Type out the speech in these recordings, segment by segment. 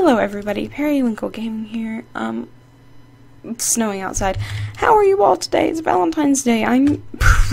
Hello everybody, Periwinkle Gaming here. Um, it's snowing outside. How are you all today? It's Valentine's Day. I'm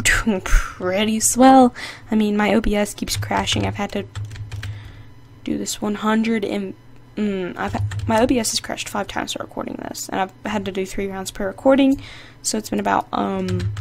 doing pretty swell. I mean, my OBS keeps crashing. I've had to do this 100 and mm, I've my OBS has crashed five times for recording this, and I've had to do three rounds per recording. So it's been about um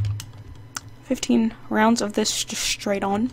15 rounds of this just straight on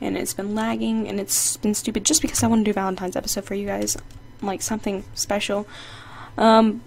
and it's been lagging and it's been stupid just because I want to do Valentine's episode for you guys like something special. Um,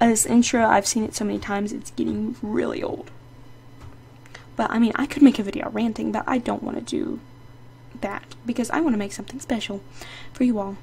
this intro, I've seen it so many times, it's getting really old. But I mean, I could make a video ranting, but I don't want to do that because I want to make something special for you all.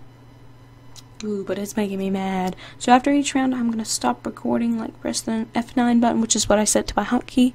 Ooh, but it's making me mad. So after each round, I'm gonna stop recording, like press the F9 button, which is what I set to my hotkey,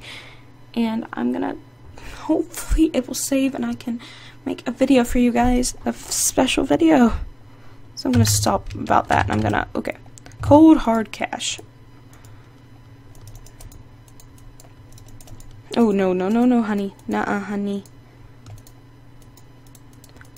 and I'm gonna hopefully it will save and I can make a video for you guys, a special video. So I'm gonna stop about that and I'm gonna, okay. Cold hard cash. Oh, no, no, no, no, honey. Nuh-uh, honey.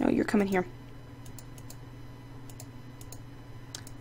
No, you're coming here.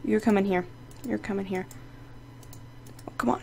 You're coming here. You're coming here. Oh, come on.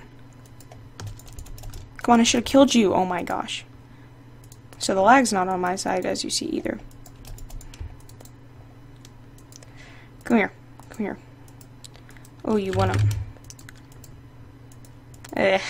Come on, I should have killed you. Oh my gosh. So the lag's not on my side, as you see, either. Come here. Come here. Oh, you want him. Ugh.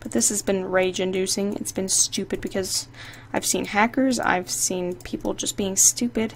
But this has been rage-inducing. It's been stupid because I've seen hackers, I've seen people just being stupid,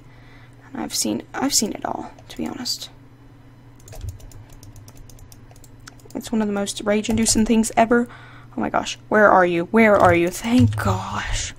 and I've seen I've seen it all, to be honest. It's one of the most rage-inducing things ever. Oh my gosh, where are you? Where are you? Thank gosh.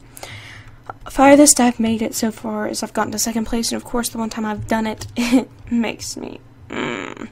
Farthest I've made it so far is I've gotten to second place, and of course, the one time I've done it, it makes me. Mm,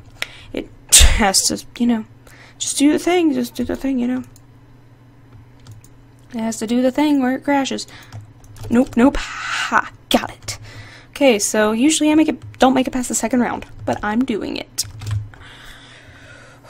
it has to, you know, just do the thing, just do the thing, you know. It has to do the thing where it crashes. Nope, nope. Ha, got it. Okay, so usually I make it, don't make it past the second round, but I'm doing it.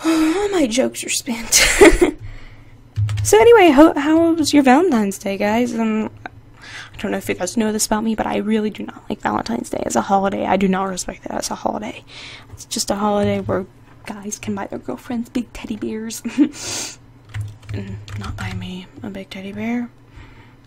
All my jokes are spent. so anyway, how, how was your Valentine's Day, guys? Um, I don't know if you guys know this about me, but I really do not like Valentine's Day as a holiday. I do not respect that as a holiday. It's just a holiday where guys can buy their girlfriends big teddy bears. not buy me a big teddy bear.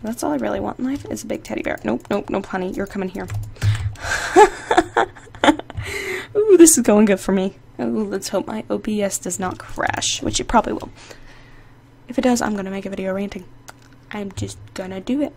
That's all I really want in life is a big teddy bear. Nope, nope, nope, honey. You're coming here. Ooh, this is going good for me. Ooh, let's hope my OBS does not crash, which it probably will. If it does, I'm gonna make a video ranting. I'm just gonna do it.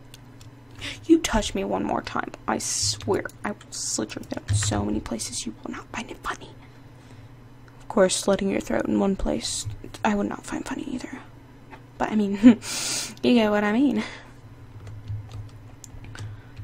You touch me one more time, I swear I will slit your throat in so many places you will not find it funny. Of course, slitting your throat in one place, I would not find funny either. But I mean, you get what I mean.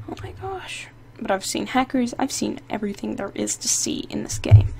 Oh my gosh. But I've seen hackers, I've seen everything there is to see in this game.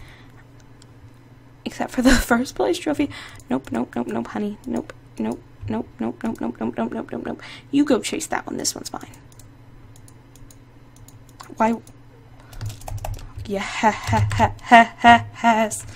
Except for the first place trophy. Nope, nope, nope, nope, honey. Nope, nope, nope, nope, nope, nope, nope, nope, nope, nope, nope. You go chase that one, this one's mine. Why? Yeah, ha, ha, ha, ha, ha, has.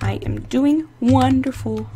I am doing wonderful.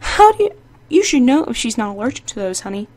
How do you... You should know if she's not allergic to those, honey.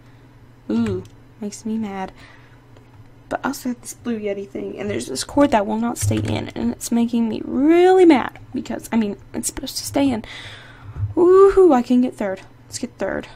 Ooh, makes me mad. But I also have this Blue Yeti thing, and there's this cord that will not stay in, and it's making me really mad, because, I mean, it's supposed to stay in. Woohoo, I can get third. Let's get third.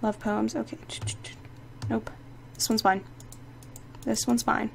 Love poems, okay. Nope. This one's mine. This one's mine.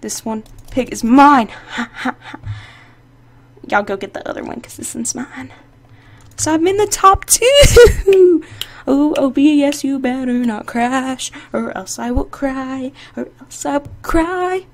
This one, pig, is mine! Y'all go get the other one, because this one's mine. So I'm in the top two! oh, OBS, you better not crash, or else I will cry, or else I will cry.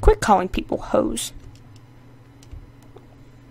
Quit calling people hoes.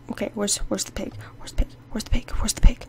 Okay, where's where's the pig? Where's the pig? Where's the pig? Where's the pig?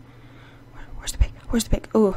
Where, where's the pig? Where's the pig? Ooh.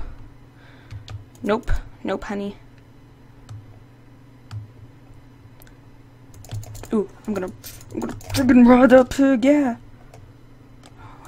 Nope. Nope, honey. Ooh, I'm gonna, I'm gonna friggin' ride that pig, yeah.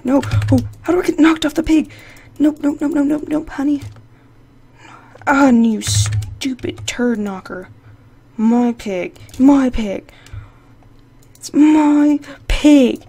No, oh, how do I get knocked off the pig? Nope, nope, nope, nope, nope, nope, honey. Ah, you stupid turd knocker. My pig, my pig. It's my pig.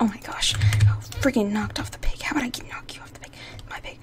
Oh my gosh, oh, friggin' knocked off the pig. How would I get knock you off the pig? My pig.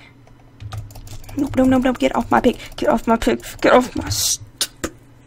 Nope, nope, nope, nope, get off my pig. Get off my pig. Get off my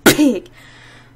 pig.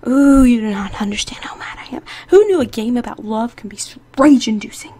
Ooh, you do not understand how mad I am. Who knew a game about love can be rage inducing?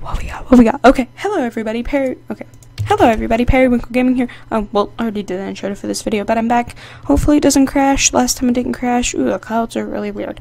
What we got? What we got? Okay, hello everybody, Perry. Okay, hello everybody, Periwinkle Gaming here. Um, well, I already did an intro for this video, but I'm back. Hopefully it doesn't crash. Last time it didn't crash. Ooh, the clouds are really weird.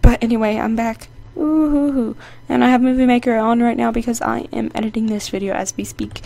But anyway, I'm back. Ooh, hoo, hoo. and I have Movie Maker on right now because I am editing this video as we speak.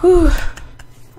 Whew.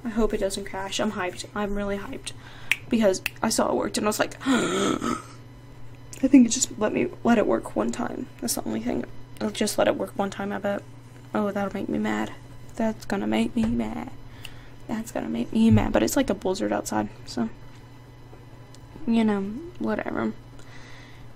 I hope it doesn't crash. I'm hyped. I'm really hyped because I saw it worked and I was like, I think it just let me let it work one time. That's the only thing. I'll just let it work one time. I bet. Oh, that'll make me mad. That's gonna make me mad. That's gonna make me mad. But it's like a blizzard outside, so you know, whatever.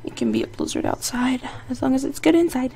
It can be a blizzard outside as long as it's good inside.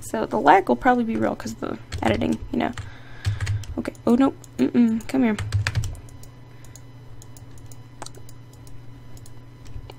So the lag will probably be real because of the editing, you know. Okay. Oh no. Mm mm. Come here.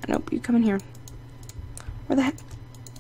Nope, you come in here. Where the heck?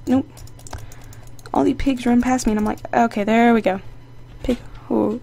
Nope. All these pigs run past me and I'm like, okay, there we go. Pig. Oh.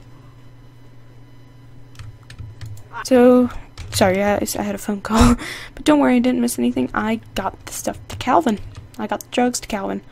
So, sorry, I, I had a phone call. but don't worry, I didn't miss anything. I got the stuff to Calvin. I got the drugs to Calvin.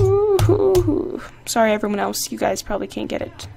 Ooh, sorry, everyone else. You guys probably can't get it.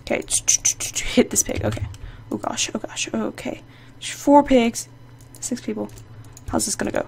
Okay, hit this pig. Okay. Oh gosh, oh gosh, okay. Four pigs, six people. How's this gonna go?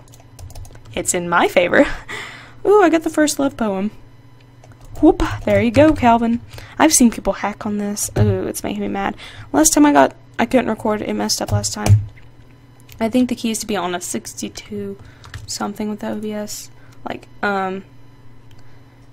It's in my favor. Ooh, I got the first love poem. Whoop, there you go, Calvin. I've seen people hack on this. Ooh, it's making me mad. Last time I got, I couldn't record, it messed up last time. I think the key is to be on a 62 something with OBS. Like, um,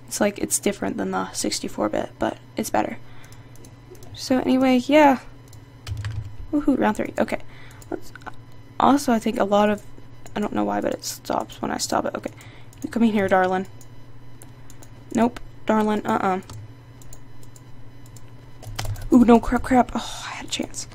it's like, it's different than the 64-bit, but it's better. So anyway, yeah. Woohoo, round three. Okay. Also, I think a lot of, I don't know why, but it stops when I stop it. Okay. You come in here, darling. Nope, darling, uh-uh. Ooh, no, crap, crap. Oh, I had a chance.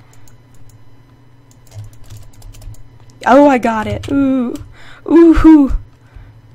Oh, I got it. Ooh. Ooh-hoo.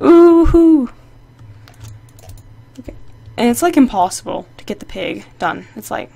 Ooh-hoo. Okay. And it's like impossible to get the pig done. It's like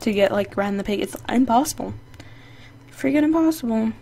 to get like ran the pig. It's impossible. Freaking impossible.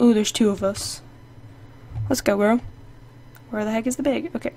Ooh, there's two of us. Let's go, girl. Where the heck is the pig? Okay.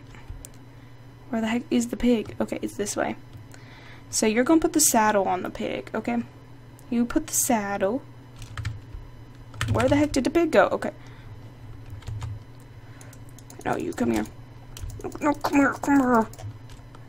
Where the heck is the pig? Okay, it's this way. So you're gonna put the saddle on the pig, okay? You put the saddle. Where the heck did the pig go? Okay. No, you come here. No, no, come here, come here.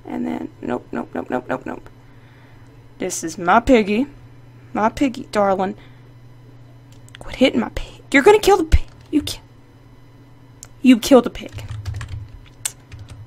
And then, nope, nope, nope, nope, nope, nope. This is my piggy. My piggy, darling. Hitting my pig. You're gonna kill the pig. You ki You killed the pig.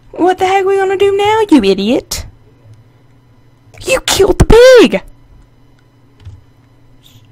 What the heck are we gonna do now, you idiot? You killed the pig!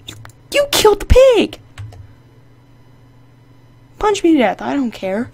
You, you killed the pig! Punch me to death, I don't care.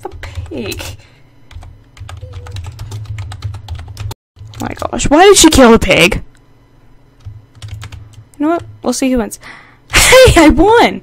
The pig. Oh my gosh, why did she kill the pig? Know what? We'll see who wins. Hey, I won!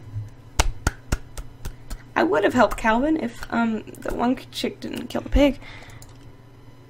I would have helped Calvin if um the one chick didn't kill the pig.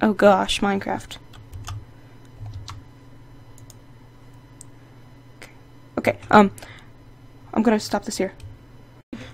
Oh gosh, Minecraft. Okay, okay um, I'm gonna stop this here.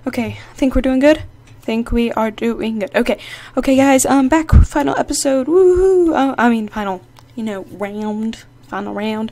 Okay, I think we're doing good. Think we are doing good. Okay, okay, guys. Um, back final episode. Woohoo! Uh, I mean, final. You know, round. Final round.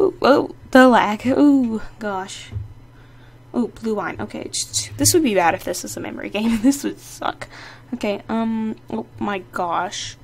Ooh, oh, the lag. Ooh, gosh. Oh, blue wine. Okay, this would be bad if this was a memory game. this would suck. Okay, um, oh my gosh.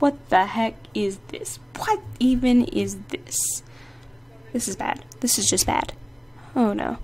What the heck is this? What even is this? This is bad. This is just bad. Oh no.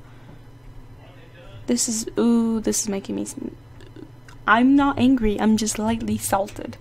This is, ooh, this is making me, I'm not angry, I'm just lightly salted.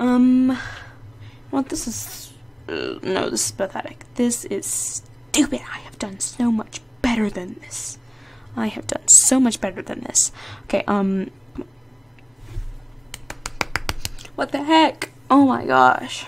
Um, what, this is uh, no, this is pathetic. This is stupid. I have done so much better than this. I have done so much better than this. Okay, um. What the heck? Oh my gosh.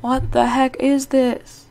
What the heck is this?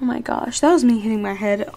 Oh my gosh, that was me hitting my head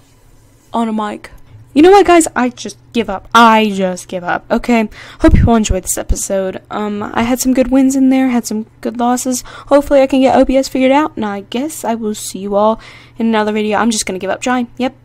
on a mic You know what, guys? I just give up. I just give up. Okay. Hope you all enjoyed this episode. Um, I had some good wins in there, had some good losses. Hopefully, I can get OBS figured out, and I guess I will see you all in another video. I'm just gonna give up trying. Yep.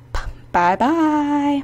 Bye bye.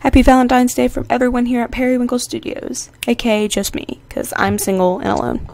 Happy Valentine's Day from everyone here at Periwinkle Studios, aka just me, because I'm single and alone.